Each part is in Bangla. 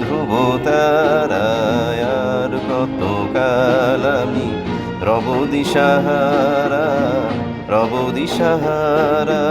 ধ্রুব তারায়ার কত কাল আমি রব দিশাহারা রব দিশাহারা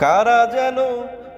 কারা যেন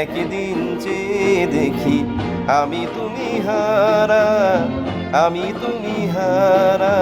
একদিন যে দেখি, আমি তুমি হারা, আমি তুমি হারা।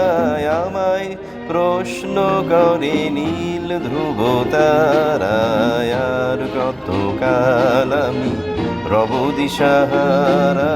আমায় প্রশ্ন করে নীল ধ্রুব তারায়ার কত কাল আমি রব দিশাহারা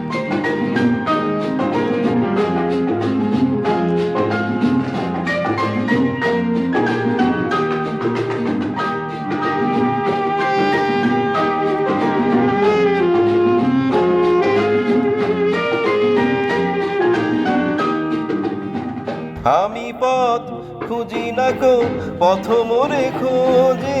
আমি পথ খুঁজি না কো পথ মোরে খোঁজে।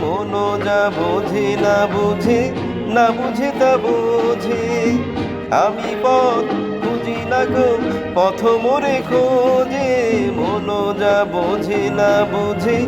মন যা বোঝে না বুঝে না বুঝে তা বোঝে। আমি পথ খুঁজি না গো, পথ মোরে খোঁজে। মন যা বোঝে না বুঝে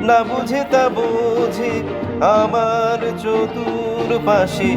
না বুঝে তা বোঝে। আমার চতুর পাশে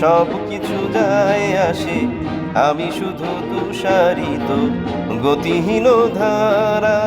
সব কিছু যায় আসে। আমি শুধু তুষারিত, গতিহীন ধারা,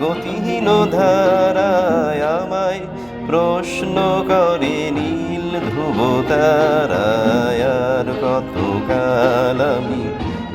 গতিহীন ধারায় আমায় প্রশ্ন করে নীল ধ্রুব তারায়ার কত কাল আমি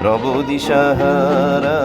রব দিশাহারা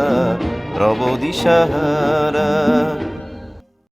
রব দিশাহারা